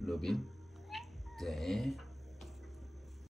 罗宾对